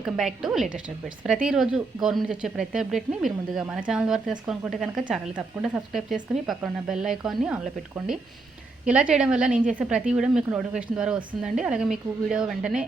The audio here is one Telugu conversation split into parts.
Welcome back to latest updates. ప్రతిరోజు గవర్నమెంట్ వచ్చే ప్రతి అప్డేట్ని మీరు ముందుగా మన ఛానల్ ద్వారా తెలుసుకోవాలనుకుంటే కనుక ఛానల్ తప్పకుండా సబ్స్క్రైబ్ చేసుకుని పక్కన ఉన్న బెల్ ఐకాన్ని ఆన్లో పెట్టుకోండి. ఇలా చేయడం వల్ల నేను చేసే ప్రతి వీడియో మీకు నోటిఫికేషన్ ద్వారా వస్తుందండి. అలాగే మీకు వీడియో వెంటనే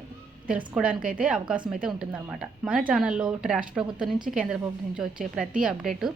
తెలుసుకోవడానికి అయితే అవకాశం అయితే ఉంటుందన్నమాట. మన ఛానల్లో రాష్ట్ర ప్రభుత్వం నుంచి కేంద్ర ప్రభుత్వం నుంచి వచ్చే ప్రతి అప్డేటు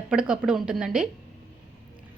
ఎప్పటికప్పుడు ఉంటుందండి.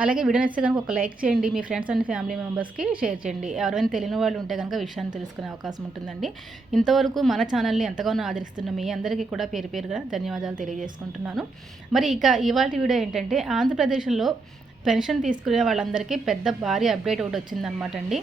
అలాగే వీడియో నచ్చితే కనుక ఒక లైక్ చేయండి మీ ఫ్రెండ్స్ అండ్ ఫ్యామిలీ మెంబర్స్కి షేర్ చేయండి. ఎవరైనా తెలియని వాళ్ళు ఉంటే కనుక విషయాన్ని తెలుసుకునే అవకాశం ఉంటుందండి. ఇంతవరకు మన ఛానల్ని ఎంతగానో ఆదరిస్తున్న మీ అందరికీ కూడా పేరు పేరుగా ధన్యవాదాలు తెలియజేసుకుంటున్నాను. మరి ఇక ఇవాళ వీడియో ఏంటంటే ఆంధ్రప్రదేశ్లో పెన్షన్ తీసుకునే వాళ్ళందరికీ పెద్ద భారీ అప్డేట్ ఒకటి వచ్చిందనమాట అండి.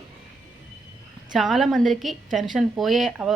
చాలామందికి పెన్షన్ పోయే అవ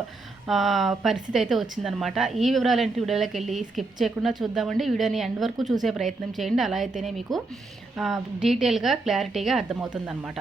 పరిస్థితి అయితే వచ్చిందనమాట ఈ వివరాలు అంటే వీడియోలోకి వెళ్ళి స్కిప్ చేయకుండా చూద్దామండి. వీడియోని ఎండ్ వరకు చూసే ప్రయత్నం చేయండి. అలా అయితేనే మీకు డీటెయిల్గా క్లారిటీగా అర్థమవుతుందన్నమాట.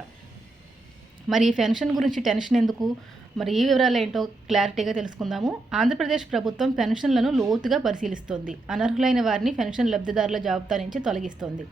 మరి ఈ పెన్షన్ గురించి టెన్షన్ ఎందుకు? మరి ఈ వివరాలు ఏంటో క్లారిటీగా తెలుసుకుందాము. ఆంధ్రప్రదేశ్ ప్రభుత్వం పెన్షన్లను లోతుగా పరిశీలిస్తోంది. అనర్హులైన వారిని పెన్షన్ లబ్ధిదారుల జాబితా నుంచి తొలగిస్తోంది.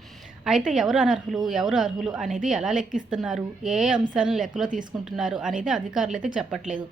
అయితే ఎవరు అనర్హులు ఎవరు అర్హులు అనేది ఎలా లెక్కిస్తున్నారు? ఏ అంశాలను లెక్కలో తీసుకుంటున్నారు అనేది అధికారులు అయితే చెప్పట్లేదు.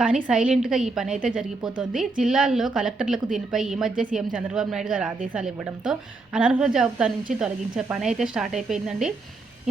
కానీ సైలెంట్గా ఈ పని అయితే జరిగిపోతుంది. జిల్లాల్లో కలెక్టర్లకు దీనిపై ఈ మధ్య సీఎం చంద్రబాబు నాయుడు గారు ఆదేశాలు ఇవ్వడంతో అనర్హుల జాబితా నుంచి తొలగించే పని అయితే స్టార్ట్ అయిపోయిందండి.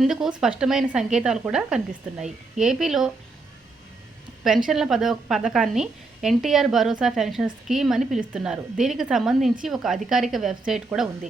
ఇందుకు స్పష్టమైన సంకేతాలు కూడా కనిపిస్తున్నాయి. ఏపీలో పెన్షన్ల పద పథకాన్ని ఎన్టీఆర్ భరోసా పెన్షన్ స్కీమ్ అని పిలుస్తున్నారు. దీనికి సంబంధించి ఒక అధికారిక వెబ్సైట్ కూడా ఉంది.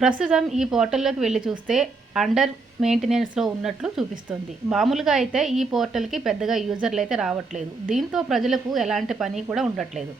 ప్రస్తుతం ఈ పోర్టల్లోకి వెళ్ళి చూస్తే అండర్ మెయింటెనెన్స్లో ఉన్నట్లు చూపిస్తుంది. మామూలుగా అయితే ఈ పోర్టల్కి పెద్దగా యూజర్లు అయితే రావట్లేదు. దీంతో ప్రజలకు ఎలాంటి పని కూడా ఉండట్లేదు.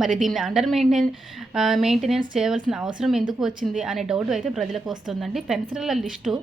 మరి దీన్ని అండర్ మెయింటెన్ మెయింటెనెన్స్ చేయవలసిన అవసరం ఎందుకు వచ్చింది అనే డౌట్ అయితే ప్రజలకు వస్తుందండి. పెన్షన్ల లిస్టు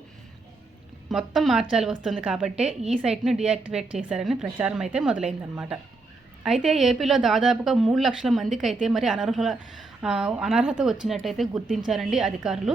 మొత్తం మార్చాలి వస్తుంది కాబట్టి ఈ సైట్ని డియాక్టివేట్ చేశారని ప్రచారం అయితే మొదలైందనమాట అయితే ఏపీలో దాదాపుగా మూడు లక్షల మందికి అయితే మరి అనర్హుల అనర్హత వచ్చినట్టయితే గుర్తించారండి అధికారులు.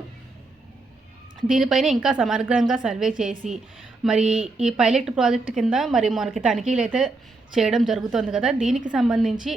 దీనిపైన ఇంకా సమగ్రంగా సర్వే చేసి మరి ఈ పైలట్ ప్రాజెక్ట్ కింద మరి మనకి తనిఖీలు అయితే చేయడం జరుగుతుంది కదా. దీనికి సంబంధించి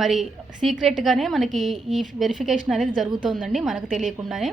మరి సీక్రెట్గానే మనకి ఈ వెరిఫికేషన్ అనేది జరుగుతుందండి మనకు తెలియకుండానే.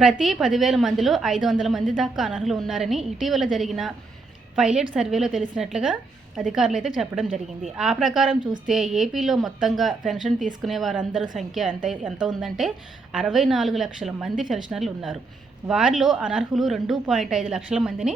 ప్రతి పదివేల మందిలో ఐదు వందల మంది దాకా అనర్హులు ఉన్నారని ఇటీవల జరిగిన పైలట్ సర్వేలో తెలిసినట్లుగా అధికారులు అయితే చెప్పడం జరిగింది. ఆ ప్రకారం చూస్తే ఏపీలో మొత్తంగా పెన్షన్ తీసుకునే వారందరి సంఖ్య ఎంత ఎంత ఉందంటే అరవై నాలుగు లక్షల మంది పెన్షనర్లు ఉన్నారు. వారిలో అనర్హులు రెండు పాయింట్ ఐదు లక్షల మందిని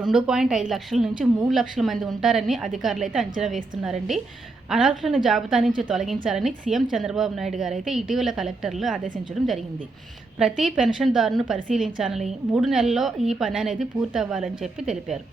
రెండు పాయింట్ ఐదు లక్షల నుంచి మూడు లక్షల మంది ఉంటారని అధికారులు అయితే అంచనా వేస్తున్నారండి. అనర్హులను జాబితా నుంచి తొలగించాలని సీఎం చంద్రబాబు నాయుడు గారు అయితే ఇటీవల కలెక్టర్లు ఆదేశించడం జరిగింది. ప్రతి పెన్షన్దారును పరిశీలించాలని మూడు నెలల్లో ఈ పని అనేది పూర్తి అవ్వాలని చెప్పి తెలిపారు.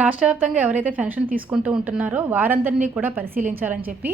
రాష్ట్ర వ్యాప్తంగా ఎవరైతే పెన్షన్ తీసుకుంటూ ఉంటున్నారో వారందరినీ కూడా పరిశీలించాలని చెప్పి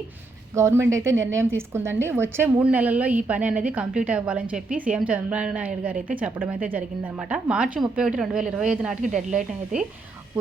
గవర్నమెంట్ అయితే నిర్ణయం తీసుకుందండి. వచ్చే మూడు నెలల్లో ఈ పని అనేది కంప్లీట్ అవ్వాలని చెప్పి సీఎం చంద్రబాబు నాయుడు గారు అయితే చెప్పడం అయితే జరిగిందనమాట మార్చి ముప్పై ఒకటి రెండు వేల ఇరవై ఐదు నాటికి డెడ్ లైట్ అనేది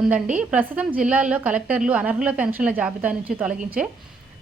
ఉందండి. ప్రస్తుతం జిల్లాల్లో కలెక్టర్లు అనర్హుల పెన్షన్ల జాబితా నుంచి తొలగించే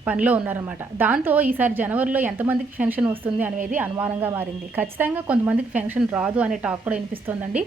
పనిలో ఉన్నారన్నమాట. దాంతో ఈసారి జనవరిలో ఎంతమందికి పెన్షన్ వస్తుంది అనేది అనుమానంగా మారింది. ఖచ్చితంగా కొంతమందికి పెన్షన్ రాదు అనే టాక్ కూడా వినిపిస్తోందండి.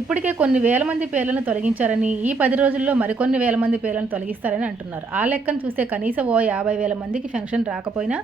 ఇప్పటికే కొన్ని వేల మంది పేర్లను తొలగించారని ఈ పది రోజుల్లో మరికొన్ని వేల మంది పేర్లను తొలగిస్తారని అంటున్నారు. ఆ లెక్కను చూస్తే కనీసం ఓ యాభై వేల మందికి పెన్షన్ రాకపోయినా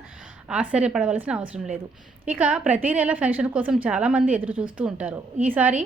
ఆశ్చర్యపడవలసిన అవసరం లేదు. ఇక ప్రతి నెల పెన్షన్ కోసం చాలామంది ఎదురు చూస్తూ ఉంటారు. ఈసారి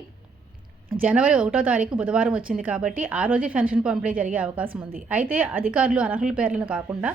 జనవరి ఒకటో తారీఖు బుధవారం వచ్చింది కాబట్టి ఆ రోజే పెన్షన్ పంపిణీ జరిగే అవకాశం ఉంది. అయితే అధికారులు అనర్హుల పేర్లను కాకుండా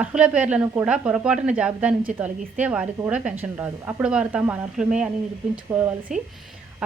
అర్హుల పేర్లను కూడా పొరపాటున జాబితా నుంచి తొలగిస్తే వారికి కూడా పెన్షన్ రాదు. అప్పుడు వారు తాము అనర్హులమే అని నిరూపించుకోవాల్సి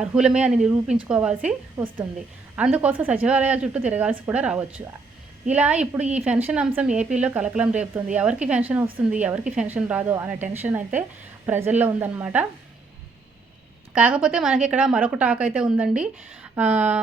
అర్హులమే అని నిరూపించుకోవాల్సి వస్తుంది. అందుకోసం సచివాలయాల చుట్టూ తిరగాల్సి కూడా రావచ్చు. ఇలా ఇప్పుడు ఈ పెన్షన్ అంశం ఏపీలో కలకలం రేపుతుంది. ఎవరికి పెన్షన్ వస్తుంది ఎవరికి పెన్షన్ రాదో అనే టెన్షన్ అయితే ప్రజల్లో ఉందన్నమాట. కాకపోతే మనకి ఇక్కడ మరొక టాక్ అయితే ఉందండి.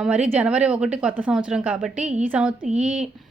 మరి జనవరి ఒకటి కొత్త సంవత్సరం కాబట్టి ఈ సంవ ఈ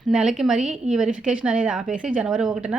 నెలకి మరి ఈ వెరిఫికేషన్ అనేది ఆపేసి జనవరి ఒకటిన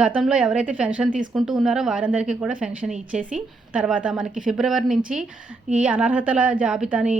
గతంలో ఎవరైతే పెన్షన్ తీసుకుంటూ ఉన్నారో వారందరికీ కూడా పెన్షన్ ఇచ్చేసి తర్వాత మనకి ఫిబ్రవరి నుంచి ఈ అనర్హతల జాబితాని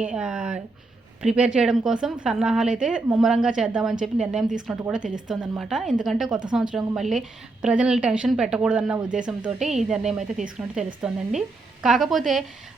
ప్రిపేర్ చేయడం కోసం సన్నాహాలు అయితే ముమ్మరంగా చేద్దామని చెప్పి నిర్ణయం తీసుకున్నట్టు కూడా తెలుస్తుందన్నమాట. ఎందుకంటే కొత్త సంవత్సరం మళ్ళీ ప్రజలను టెన్షన్ పెట్టకూడదన్న ఉద్దేశంతో ఈ నిర్ణయం అయితే తీసుకున్నట్టు తెలుస్తోందండి. కాకపోతే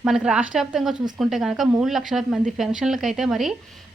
మనకు రాష్ట్ర వ్యాప్తంగా చూసుకుంటే కనుక మూడు లక్షల మంది పెన్షన్లకైతే మరి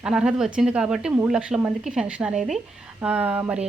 అనర్హత వచ్చింది కాబట్టి మూడు లక్షల మందికి పెన్షన్ అనేది మరి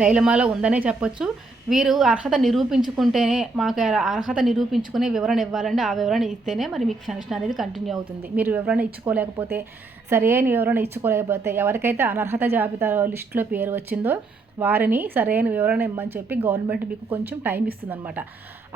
డైలమాలో ఉందనే చెప్పొచ్చు. వీరు అర్హత నిరూపించుకుంటేనే మాకు అర్హత నిరూపించుకునే వివరణ ఇవ్వాలండి. ఆ వివరణ ఇస్తేనే మరి మీకు పెన్షన్ అనేది కంటిన్యూ అవుతుంది. మీరు వివరణ ఇచ్చుకోలేకపోతే సరైన వివరణ ఇచ్చుకోలేకపోతే ఎవరికైతే అనర్హత జాబితా లిస్టులో పేరు వచ్చిందో వారిని సరైన వివరణ ఇమ్మని చెప్పి గవర్నమెంట్ మీకు కొంచెం టైం ఇస్తుందన్నమాట.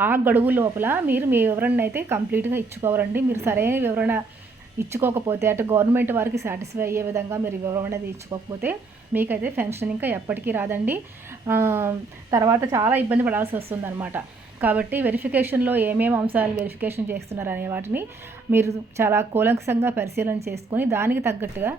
ఆ గడువు లోపల మీరు మీ వివరణ అయితే కంప్లీట్గా ఇచ్చుకోవాలండి. మీరు సరైన వివరణ ఇచ్చుకోకపోతే అటు గవర్నమెంట్ వారికి సాటిస్ఫై అయ్యే విధంగా మీరు వివరణ అనేది ఇచ్చుకోకపోతే మీకైతే పెన్షన్ ఇంకా ఎప్పటికీ రాదండి. తర్వాత చాలా ఇబ్బంది పడాల్సి వస్తుంది అనమాట కాబట్టి వెరిఫికేషన్లో ఏమేమి అంశాలు వెరిఫికేషన్ చేస్తున్నారు అనే వాటిని మీరు చాలా కూలంకసంగా పరిశీలన చేసుకొని దానికి తగ్గట్టుగా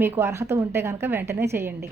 మీకు అర్హత ఉంటే కనుక వెంటనే చేయండి.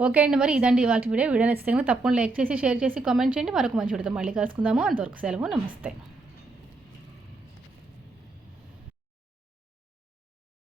ఓకే అండి మరి ఇదండి ఇవాళ వీడియో. వీడియో నచ్చితే తప్పకుండా లైక్ చేసి షేర్ చేసి కామెంట్ చేయండి. మరొక మంచి వీడితో మళ్ళీ కలుసుకుందాము. అంతవరకు సెలవు. నమస్తే.